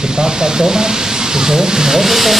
kita tona itu itu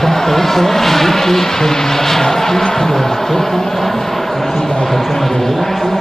trong tổ số những chương trình là đã chiến thừa số chiến thắng thì khi vào trong là đối chiến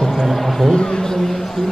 thực ra là đối với chiến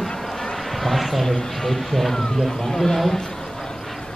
phá sai để cho mình dân bản với đâu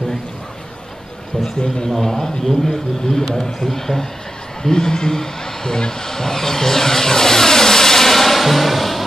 còn còn xưa này là dù mấy cái gì vậy thì không 黑蜘蛛和大反派之间的战斗。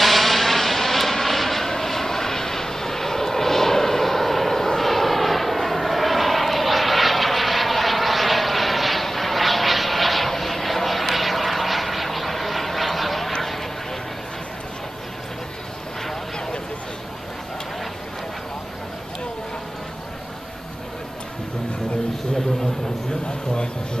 Vereador Antônio Dias, pode ser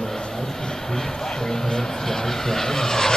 o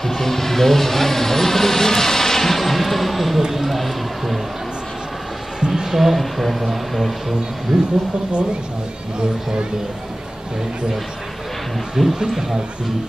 Sind im Hintergrund. Im Hintergrund wird dann eigentlich der FIFA und der dort schon Luftdruckkontrolle, das heißt, die wird halt der Flugzeug, das heißt, die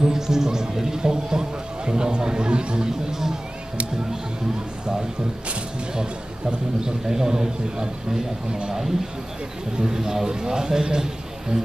Flugzeug oder Helikopter, und auch halt der Luftdruckkontrolle. Und dann ist natürlich die Seite, das ist halt, ich glaube, wenn man so ein Megaret als mehr als nur rein, das würde äh,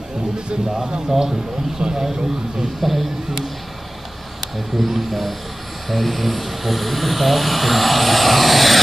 helfen, Probleme starten, und so weiter. Das sind alles Sachen, die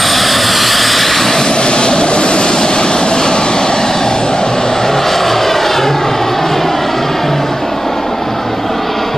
man so Pilot, die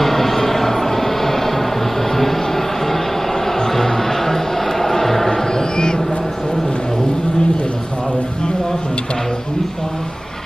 man so relativ umdenken oder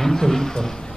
eben denken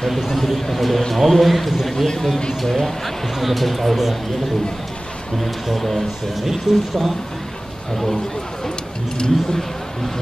Und der Ich der ein Flug, ein Unfallbereich über die Bühne. Ich denke mal, das auch das Modell wirklich bewusst ist, wenn das noch Modell anschauen, dass wenn irgendetwas wäre, dass man. Wir das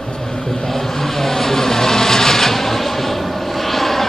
aber man ein totales Sicherheit oder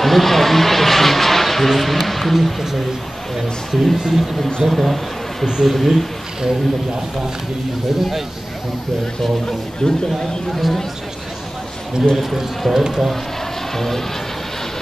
und ich glaube nicht, dass sie für den Dienstbericht das berücksichtigen und sogar, dass wirklich äh, über die Abgrenzungen kommen und da Flugbereiche haben. Wir werden dann später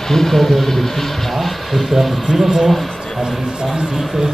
Schulzeit wurde bestimmt nach, es werden Führerhof, aber das ganz viele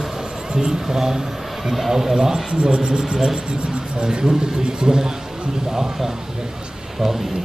Kindfrauen und auch erlassen, Erwachsene, wir nicht direkt diesen Schulbetrieb zuhören, die das auch ganz direkt vornehmen.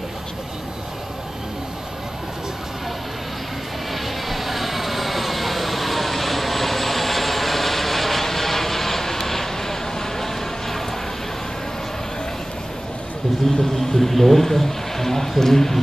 Das sind die Piloten, eine absolute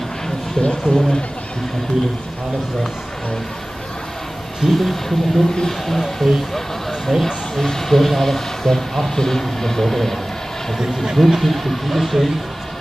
Stärkung ist natürlich alles, was äh, zum Flug ist, das Netz ist dort alles dort absolut in der Boden. Also wenn Sie das Flugzeug dort stehen,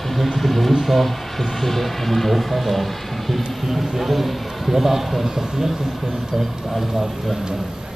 dann können Sie davon ausgehen, dass es eben einen Notfall war. Und können Sie beobachten, was passiert und dann entsprechend alles weiter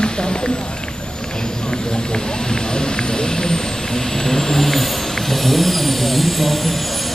Thank you.